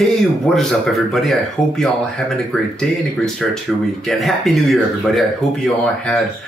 Hey, what is up, everybody? I hope you all having a great day and a great start to your week. And Happy New Year, everybody. I hope you all had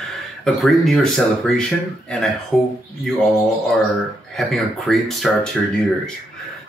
a great New Year celebration, and I hope you all are having a great start to your New Year's.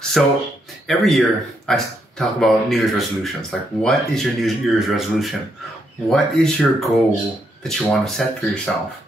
So, every year I talk about New Year's resolutions. Like, what is your New Year's resolution? What is your goal that you want to set for yourself?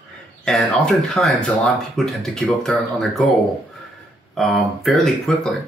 And oftentimes, a lot of people tend to give up their, on their goal um, fairly quickly.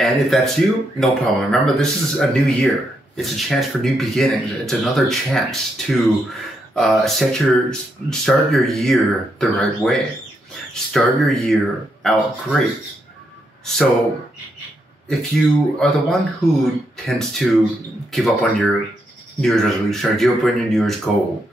And if that's you, no problem. Remember, this is a new year. It's a chance for new beginnings. It's another chance to uh, set your start your year the right way. Start your year out great. So, if you are the one who tends to give up on your New Year's resolution or give up on your New Year's goal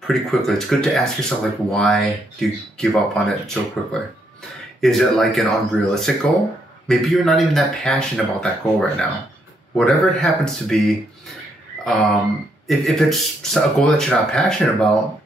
pretty quickly, it's good to ask yourself like, why do you give up on it so quickly? Is it like an unrealistic goal? Maybe you're not even that passionate about that goal right now. Whatever it happens to be, um, if, if it's a goal that you're not passionate about,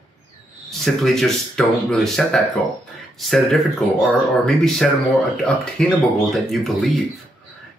simply just don't really set that goal. Set a different goal, or, or maybe set a more obtainable goal that you believe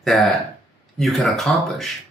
that you can accomplish.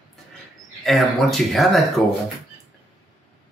And once you have that goal,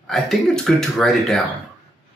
I think it's good to write it down.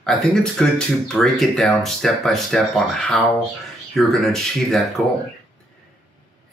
I think it's good to break it down step by step on how you're going to achieve that goal.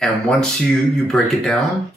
And once you, you break it down,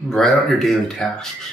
write out your daily tasks.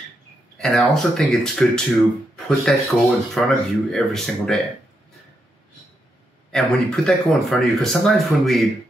And I also think it's good to put that goal in front of you every single day. And when you put that goal in front of you, because sometimes when we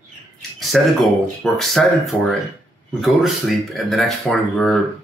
set a goal, we're excited for it, we go to sleep, and the next morning we're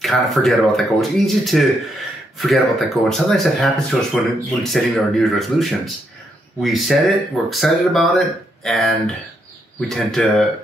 kind of forget about that goal. It's easy to forget about that goal. And sometimes that happens to us when, when setting our New Year's resolutions. We set it, we're excited about it, and we tend to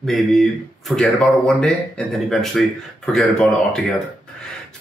maybe forget about it one day and then eventually forget about it altogether.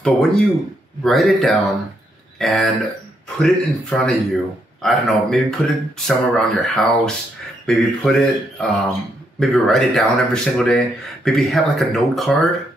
But when you write it down and put it in front of you, I don't know, maybe put it somewhere around your house, maybe put it, um, maybe write it down every single day, maybe have like a note card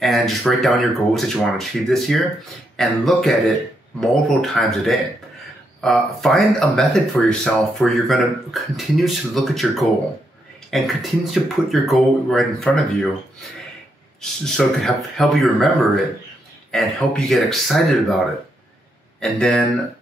and just write down your goals that you want to achieve this year and look at it multiple times a day uh, find a method for yourself where you're going to continue to look at your goal and continue to put your goal right in front of you so it can help, help you remember it and help you get excited about it. And then,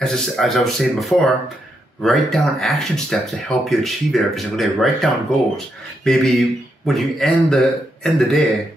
as I, as I was saying before, write down action steps to help you achieve it every single day. Write down goals. Maybe when you end the end the day,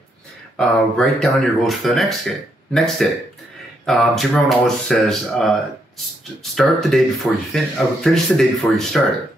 uh, write down your goals for the next day. Next day, um, Jim Rohn always says, uh, start the day before you fin- uh, finish the day before you start it.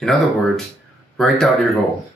In other words, write down your goal,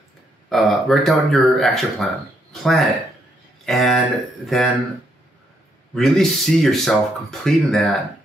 uh, write down your action plan, plan it, and then really see yourself completing that,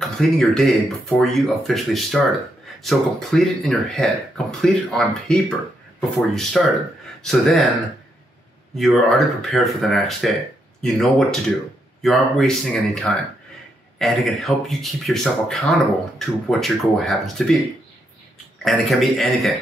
completing your day before you officially start it. So complete it in your head, complete it on paper before you start it. So then you are already prepared for the next day. You know what to do. You aren't wasting any time and it can help you keep yourself accountable to what your goal happens to be. And it can be anything.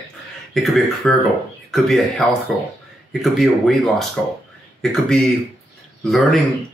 It could be a career goal. It could be a health goal. It could be a weight loss goal. It could be learning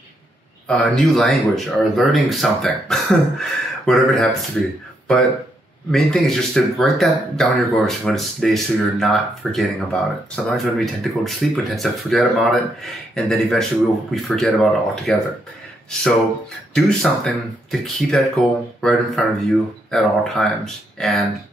a new language or learning something, whatever it happens to be. But main thing is just to write that down your goals when it's day so you're not forgetting about it. Sometimes when we tend to go to sleep, we tend to forget about it, and then eventually we forget about it altogether. So do something to keep that goal right in front of you at all times. And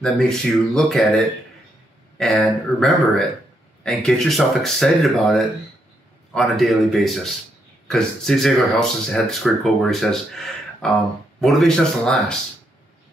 that makes you look at it and remember it and get yourself excited about it on a daily basis. Because Zig Ziglar also had this great quote where he says, um, motivation doesn't last,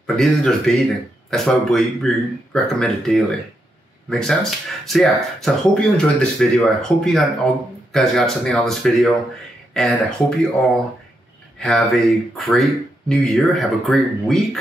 but neither does bathing. That's why we, we recommend it daily. Make sense? So yeah, so I hope you enjoyed this video. I hope you got all guys got something out of this video. And I hope you all have a great new year, have a great week,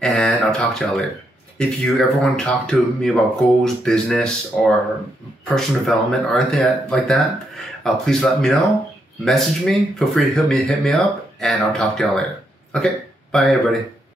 and I'll talk to y'all later. If you ever want to talk to me about goals, business, or personal development, or anything like that, uh, please let me know. Message me. Feel free to hit me, hit me up, and I'll talk to y'all later. Okay, bye everybody.